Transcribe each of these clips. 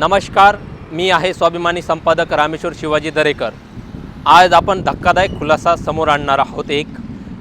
नमस्कार मी आहे स्वाभिमानी संपादक रामेश्वर शिवाजी दरेकर. आज आपण धक्कादायक खुलासा समोर आणणार आहोत एक.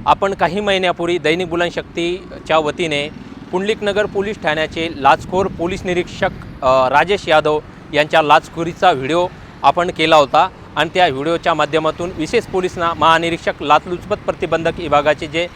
आपण काही महिन्यापूर्वी दैनिक बुलनशक्तीच्या वतीने पुंडलिकनगर पोलीस ठाण्याचे लाचखोर पोलीस निरीक्षक राजेश यादव यांच्या लाचखोरीचा व्हिडिओ आपण केला होता. आणि त्या व्हिडिओच्या माध्यमातून विशेष पोलिसना महानिरीक्षक लाचलुचपत प्रतिबंधक विभागाचे जे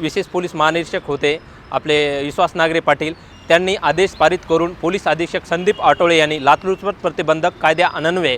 विशेष पोलीस महानिरीक्षक होते आपले विश्वास नागरे पाटील त्यांनी आदेश पारित करून पोलीस अधीक्षक संदीप आटोळे यांनी लाचलुचपत प्रतिबंधक कायद्या अनन्वये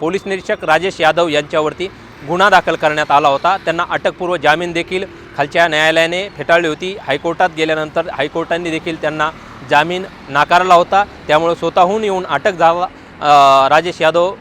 पोलीस निरीक्षक राजेश यादव यांच्यावरती गुन्हा दाखल करण्यात आला होता. त्यांना अटकपूर्व जामीन देखील खालच्या न्यायालयाने फेटाळली होती. हायकोर्टात गेल्यानंतर हायकोर्टाने देखील त्यांना जामीन नाकारला होता. त्यामुळे स्वतःहून येऊन अटक झाला राजेश यादव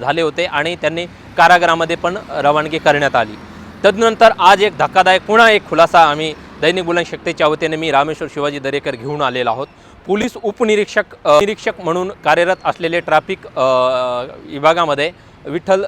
झाले होते आणि त्यांनी कारागृहामध्ये पण रवानगी करण्यात आली. तदनंतर आज एक धक्कादायक पुन्हा एक खुलासा आम्ही दैनिक बुलनशक्तीच्या वतीने मी रामेश्वर शिवाजी दरेकर घेऊन आलेलो आहोत. पोलीस उपनिरीक्षक निरीक्षक म्हणून कार्यरत असलेले ट्रॅफिक विभागामध्ये विठ्ठल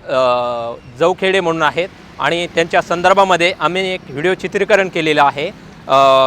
जवखेडे म्हणून आहेत आणि त्यांच्या संदर्भामध्ये आम्ही एक व्हिडिओ चित्रीकरण केलेलं आहे.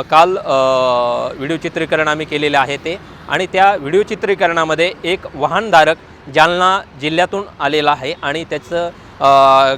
काल व्हिडिओ चित्रीकरण आम्ही केलेलं आहे ते आणि त्या व्हिडिओ चित्रीकरणामध्ये एक वाहनधारक जालना जिल्ह्यातून आलेला आहे आणि त्याचं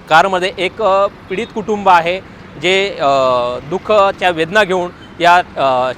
कारमध्ये एक पीडित कुटुंब आहे. जे दुःखच्या दुःखाच्या वेदना घेऊन या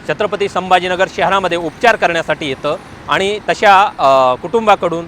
छत्रपती संभाजीनगर शहरामध्ये उपचार करण्यासाठी येतं आणि तशा कुटुंबाकडून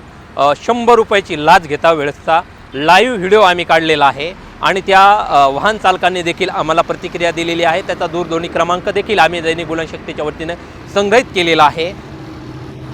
शंभर रुपयाची लाच घेता वेळेसचा लाईव्ह व्हिडिओ आम्ही काढलेला आहे आणि त्या वाहन चालकांनी देखील आम्हाला प्रतिक्रिया दिलेली आहे. त्याचा दूरध्वनी क्रमांक देखील आम्ही दैनिक गुणशक्तीच्या वतीने संग्रहित केलेला आहे.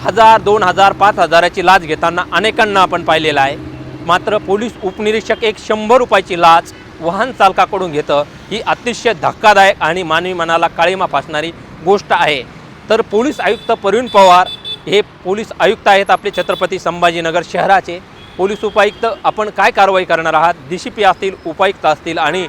हजार दोन हजार पाच हजाराची लाच घेताना अनेकांना आपण पाहिलेला आहे. मात्र पोलीस उपनिरीक्षक एक शंभर रुपयाची लाच वाहन चालकाकडून घेतं ही अतिशय धक्कादायक आणि मानवी मनाला काळीमा फासणारी गोष्ट आहे. तर पोलीस आयुक्त प्रवीण पवार हे पोलीस आयुक्त आहेत आपले छत्रपती संभाजीनगर शहराचे. पोलीस उपायुक्त आपण काय कारवाई करणार आहात? डी सी पी असतील उपायुक्त असतील आणि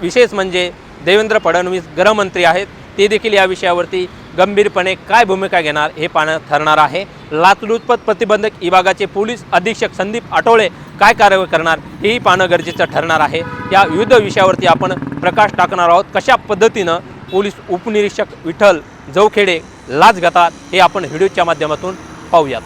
विशेष म्हणजे देवेंद्र फडणवीस गृहमंत्री आहेत ते देखील या विषयावरती गंभीरपणे काय भूमिका घेणार हे पाहणं ठरणार आहे. लाचलुचपत प्रतिबंधक विभागाचे पोलीस अधीक्षक संदीप आठवळे काय कारवाई करणार हेही पाहणं गरजेचं ठरणार आहे. या विविध विषयावरती आपण प्रकाश टाकणार आहोत. कशा पद्धतीनं पोलीस उपनिरीक्षक विठ्ठल जवखेडे लाच घेतात हे आपण व्हिडिओच्या माध्यमातून पाहूयात.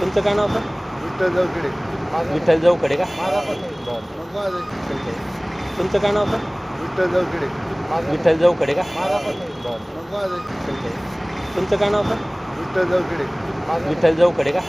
तुमचं काय नाव विठ्ठल जावकडे विठ्ठल जवखेडे का? तुमचं काय नाव विठ्ठल जवखेडे का? तुमचं काय नाव विठ्ठल जवखेडे का?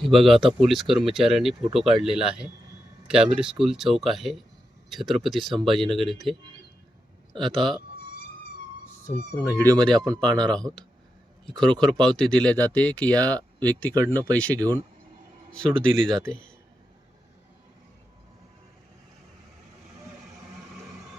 हे बघा आता पोलीस कर्मचाऱ्यांनी फोटो काढलेला आहे. कॅमेरी स्कूल चौक आहे छत्रपती संभाजीनगर येथे आता संपूर्ण व्हिडिओमध्ये आपण पाहणार आहोत. ही खरोखर पावती दिल्या जाते की या व्यक्तीकडनं पैसे घेऊन सूट दिली जाते.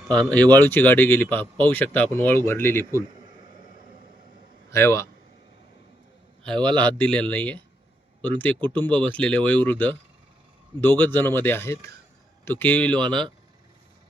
हे वाळूची गाडी गेली पा पाहू शकता आपण वाळू भरलेली फुल. हायवा. हायवाला हात दिलेला नाही आहे परंतु एक कुटुंब बसलेले वयोवृद्ध दोघंच जणांमध्ये आहेत. तो केविलवाना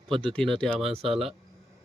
पद्धतीनं त्या माणसाला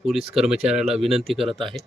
पोलीस कर्मचाऱ्याला विनंती करत आहे.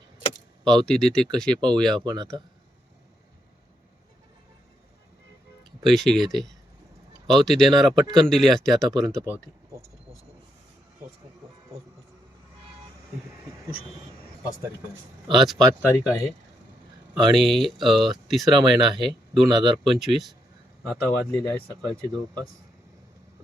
पावती देते कसे पाहूया आपण आता. पैसे घेते. पावती देणारा पटकन दिली असते आतापर्यंत पावती. आज पाच तारीख आहे आणि तिसरा महिना आहे दोन हजार पंचवीस. आता वाजलेले आहेत सकाळचे जवळपास.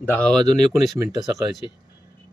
दहा वाजून एकोणीस मिनटं सकाळचे.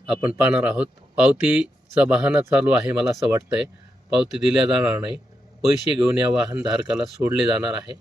आपण पाहणार आहोत. पावतीचा बहाणा चालू आहे मला असं वाटतं आहे पावती दिल्या जाणार नाही. पैसे घेऊन या वाहनधारकाला सोडले जाणार आहे.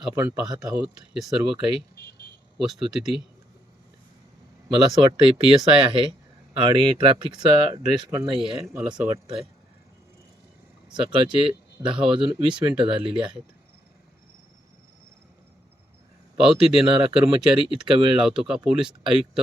आपण पाहत आहोत हे सर्व काही वस्तुस्थिती. मला असं वाटतं हे पी एस आय आहे. आणि ट्रॅफिकचा ड्रेस पण नाही आहे मला असं वाटतं आहे सकाळचे दहा वाजून वीस मिनटं झालेली आहेत. पावती देणारा कर्मचारी इतका वेळ लावतो का? पोलीस आयुक्त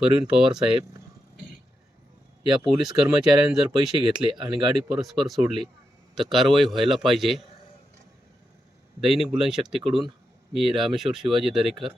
प्रवीण पवार साहेब या पोलीस कर्मचाऱ्यांनी जर पैसे घेतले आणि गाडी परस्पर सोडली तर कारवाई व्हायला पाहिजे. दैनिक बुलनशक्तीकडून मी रामेश्वर शिवाजी दरेकर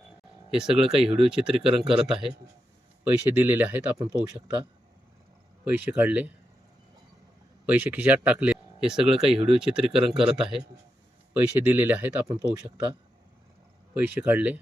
हे सगळं काही व्हिडिओ चित्रीकरण करत आहे. पैसे दिलेले आहेत आपण पाहू शकता. पैसे काढले. पैसे खिशात टाकले. हे सगळं काही व्हिडिओ चित्रीकरण करत आहे. पैसे दिलेले आहेत आपण पाहू शकता. पैसे काढले.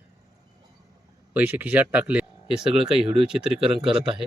पैसे खिशात टाकले. हे सगळं काही व्हिडिओ चित्रीकरण करत आहे.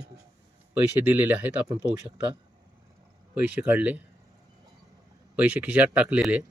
पैसे दिलेले आहेत आपण पाहू शकता. पैसे काढले. पैसे खिशात टाकलेले आहेत.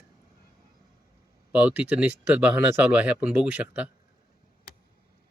पावतीचं निस्त बहाणा चालू आहे आपण बघू शकता.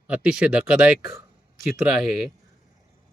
अतिशय धक्कादायक चित्र आहे.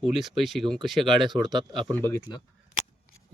पोलीस पैसे घेऊन कसे गाड्या सोडतात आपण बघितलं.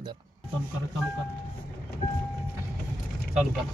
चालू करा चालू करा. चालू करा.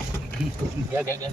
घ्या घ्या घ्या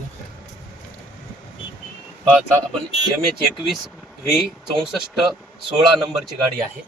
आपण एम एच एकवीस व्ही चौसष्ट सोळा नंबरची गाडी आहे.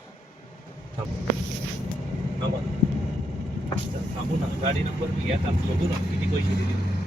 थांब. थांबा. थांबू ना गाडी नंबर घ्या ना किती पैसे दिले?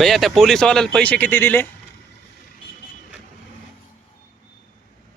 भैया त्या पोलीसवाल्याला पैसे किती दिले?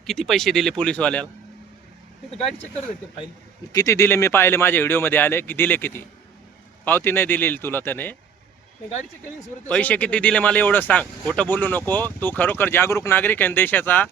किती पैसे दिले पोलीसवाल्याला? गाडी चेक करत होते फाईल किती दिले? मी पाहिले माझ्या व्हिडिओमध्ये आले. की दिले किती? पावती नाही दिलेली तुला त्याने. मी गाडी चेक केली सुरत पैसे किती दिले मला एवढं सांग. खोटं बोलू नको. तू खरोखर जागरूक नागरिक आहे ना देशाचा?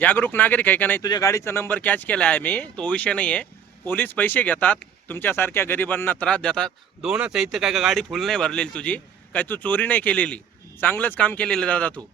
जागरूक नागरिक आहे का नाही? तुझ्या गाडीचा नंबर कॅच केला आहे मी. तो विषय नाही आहे पोलीस पैसे घेतात. तुमच्यासारख्या गरिबांना त्रास देतात. दोनच आहे इथं काय का गाडी फुल नाही भरलेली तुझी. काय तू चोरी नाही केलेली. चांगलंच काम केलेलं दादा तू.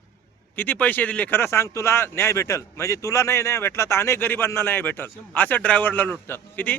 किती पैसे दिले? खरं सांग तुला न्याय भेटल. म्हणजे तुला नाही न्याय भेटला तर अनेक गरिबांना न्याय भेटल. असं ड्रायव्हरला लुटतात. किती?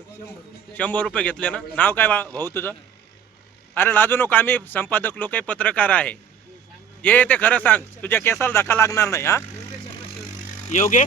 शंभर रुपये घेतले ना? नाव काय भाऊ तुझं? अरे लाजू नको आम्ही संपादक लोक आहे पत्रकार आहे. जे ते खरं सांग. तुझ्या केसाला धक्का लागणार नाही हा? योगे?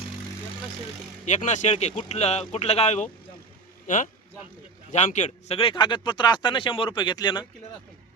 एकनाथ शेळके. कुठलं कुठलं गाव आहे भाऊ? हां? जामखेड. सगळे कागदपत्र असताना शंभर रुपये घेतले ना?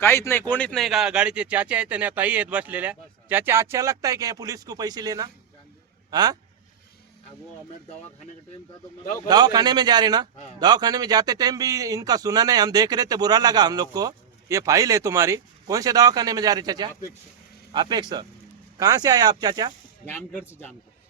काहीच नाही कोणीच नाही गा गाडीचे चाचे आहेत आणि ताई आहेत बसलेल्या. चाचा अच्छा लगता है क्या पुलिस को पैसे लेना हाँ? दवा खाने में जा रहे ना? दवा खाने में जाते टाइम भी इनका सुना नहीं हम देख रहे थे बुरा लगा हम लोग को। ये फाइल है तुम्हारी। कौन से दवा खाने में जा रहे चाचा? अपेक्स। कहाँ से आए आप चाचा?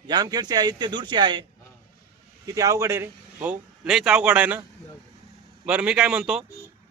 जामखेड से आए इतने दूर से आए? किती अवघड आहे रे? भाऊ लयच अवघड आहे ना? बरं मी काय म्हणतो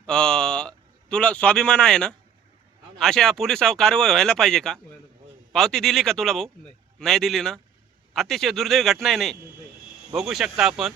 अं, तुला स्वाभिमान आहे ना? अशा पोलिसावर कारवाई व्हायला पाहिजे का? पावती दिली का तुला भाऊ? नाही. दिली ना? अतिशय दुर्दैवी घटना आहे नाही बघू शकता आपण.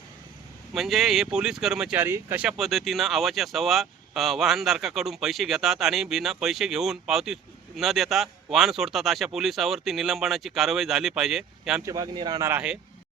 म्हणजे हे पोलीस कर्मचारी कशा पद्धतीनं आवाच्या सव्वा वाहनधारकाकडून पैसे घेतात आणि बिना पैसे घेऊन पावती न देता वाहन सोडतात अशा पोलिसावरती निलंबनाची कारवाई झाली पाहिजे ही आमची मागणी राहणार आहे.